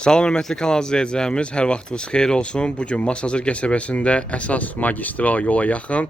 Salam hörmətli kanal izləyicilərimiz, hər vaxtınız xeyir olsun. Bu gün Masazır qəsəbəsində əsas magistral yola yaxın.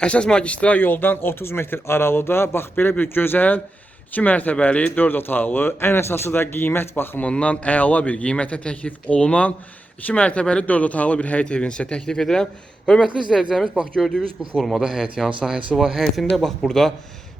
Əsas magistral yoldan 30 metr aralıda bax belə bir gözəl 2 mərtəbəli, 4 otaqlı, ən əsası da qiymət baxımından əla bir qiymətə təklif olunan 2 mərtəbəli, 4 otaqlı bir həyət evini sizə təklif edirəm. Hörmətli izləyicilərimiz, bax gördüyünüz bu formada həyət yan sahəsi var. Həyətində bax burada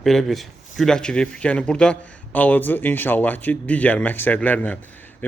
belə bir gül əkilib. Yəni burada alıcı inşallah ki, digər məqsədlərlə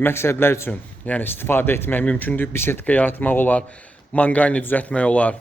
məqsədlər üçün, yəni istifadə etmək mümkündür. Bisetka yaratmaq olar, manqalini düzəltmək olar.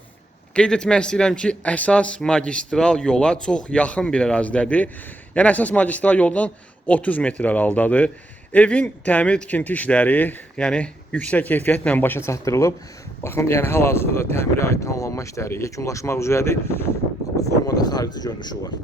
Qeyd etmək istəyirəm ki, əsas magistral yola çox yaxın bir ərazidədir. Yəni əsas magistral yoldan 30 metr aralıdadır. Evin təmir tikinti işləri, yəni yüksək keyfiyyətlə başa çatdırılıb. Baxın, yəni hal-hazırda təmirə aid tamamlanma işləri yekunlaşmaq üzrədir. Bu formada xarici görünüşü var.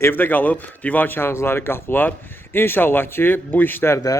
Evdə qalıb divar kağızları, qapılar. İnşallah ki, bu işlər də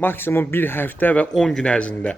maksimum 1 həftə və 10 gün ərzində,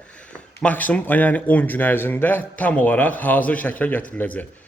maksimum yəni 10 gün ərzində tam olaraq hazır şəklə gətiriləcək.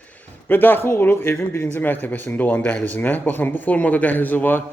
Və daxil oluruq evin birinci mərtəbəsində olan dəhlizinə. Baxın, bu formada dəhlizi var.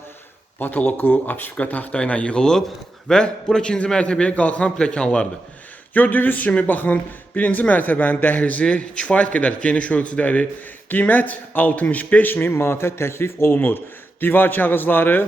Patoloku apşifka taxta ilə yığılıb və bura ikinci mərtəbəyə qalxan plekanlardır. Gördüyünüz kimi baxın, birinci mərtəbənin dəhlizi kifayət qədər geniş ölçüdədir. Qiymət 65 min manata təklif olunur. Divar kağızları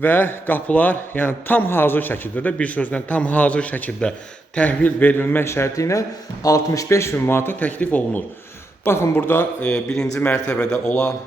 və qapılar, yəni tam hazır şəkildə də bir sözlə tam hazır şəkildə təhvil verilmək şərti ilə 65 min manata təklif olunur. Baxın burada e, birinci mərtəbədə olan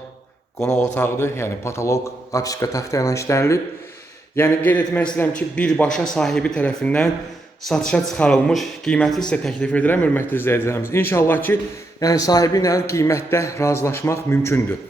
qonaq otağıdır, yəni patoloq apsika taxta ilə işlənilib. Yəni qeyd etmək istəyirəm ki, birbaşa sahibi tərəfindən satışa çıxarılmış qiyməti sizə təklif edirəm hörmətli izləyicilərimiz. İnşallah ki, yəni sahibi ilə qiymətdə razılaşmaq mümkündür.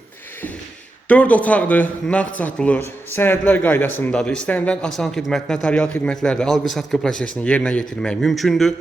4 otaqdır, nağd satılır, sənədlər qaydasındadır. İstənilən asan xidmət, notarial xidmətlərdə alqı-satqı prosesini yerinə yetirmək mümkündür.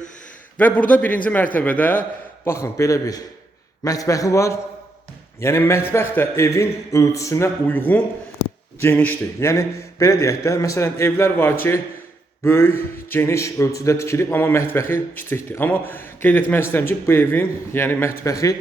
Və burada birinci mərtəbədə baxın belə bir mətbəxi var. Yəni mətbəx də evin ölçüsünə uyğun genişdir. Yəni belə deyək də, məsələn, evlər var ki, böyük, geniş ölçüdə tikilib, amma mətbəxi kiçikdir. Amma qeyd etmək istəyirəm ki, bu evin, yəni mətbəxi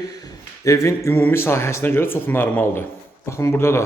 evin ümumi sahəsinə görə çox normaldır. Baxın burada da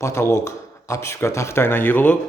patoloq apşifka taxta ilə yığılıb.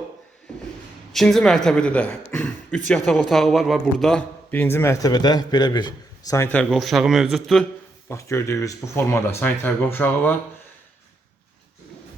İkinci mərtəbədə də 3 yataq otağı var və burada birinci mərtəbədə belə bir sanitar qovşağı mövcuddur. Bax gördüyünüz bu formada sanitar qovşağı var.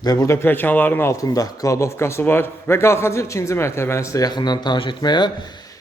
Və burada pləkanların altında kladovkası var və qalxacaq ikinci mərtəbəni sizə yaxından tanış etməyə.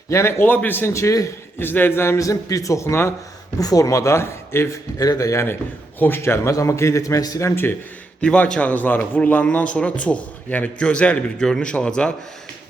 Yəni ola bilsin ki, izləyicilərimizin bir çoxuna bu formada ev elə də yəni xoş gəlməz, amma qeyd etmək istəyirəm ki, divar kağızları vurulandan sonra çox, yəni gözəl bir görünüş alacaq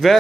və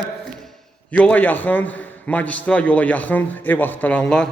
yola yaxın, magistral yola yaxın ev axtaranlar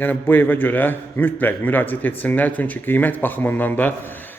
yəni bu evə görə mütləq müraciət etsinlər, çünki qiymət baxımından da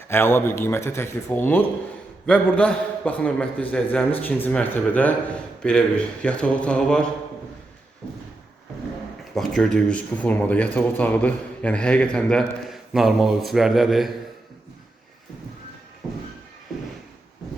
əla bir qiymətə təklif olunur. Və burada baxın hörmətli izləyicilərimiz ikinci mərtəbədə belə bir yataq otağı var. Bax gördüyünüz bu formada yataq otağıdır. Yəni həqiqətən də normal ölçülərdədir.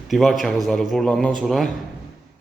Divar kağızları vurulandan sonra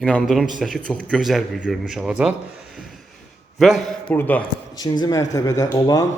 inandırım sizə ki, çox gözəl bir görünüş alacaq. Və burada ikinci mərtəbədə olan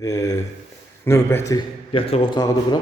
e, növbəti yataq otağıdır bura.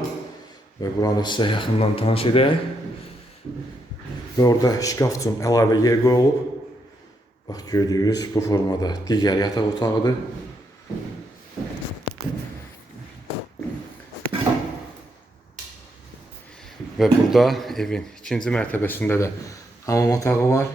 Və buranı sizə yaxından tanış edək. Və orada şkaf üçün əlavə yer qoyulub. Bax gördüyünüz bu formada digər yataq otağıdır. Və burada evin ikinci mərtəbəsində də hamam otağı var.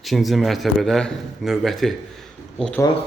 İkinci mərtəbədə növbəti otaq.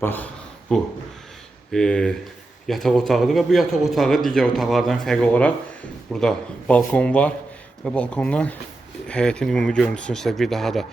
Bax bu e, yataq otağıdır və bu yataq otağı digər otaqlardan fərqli olaraq burada balkon var və balkondan həyətin ümumi görüntüsünü sizə bir daha da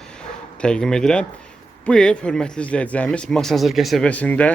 təqdim edirəm. Bu ev hörmətli izləyicilərimiz Masazır qəsəbəsində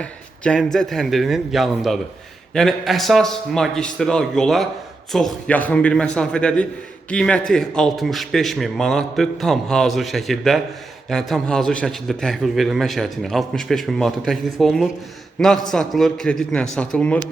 Gəncə təndirinin yanındadır. Yəni əsas magistral yola çox yaxın bir məsafədədir. Qiyməti 65 min manatdır tam hazır şəkildə. Yəni tam hazır şəkildə təhvil verilmə şərti ilə 65 min manata təklif olunur. Nağd satılır, kreditlə satılmır.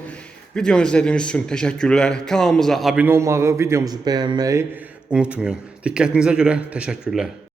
Videonu izlədiyiniz üçün təşəkkürlər. Kanalımıza abunə olmağı, videomuzu bəyənməyi unutmayın. Diqqətinizə görə təşəkkürlər.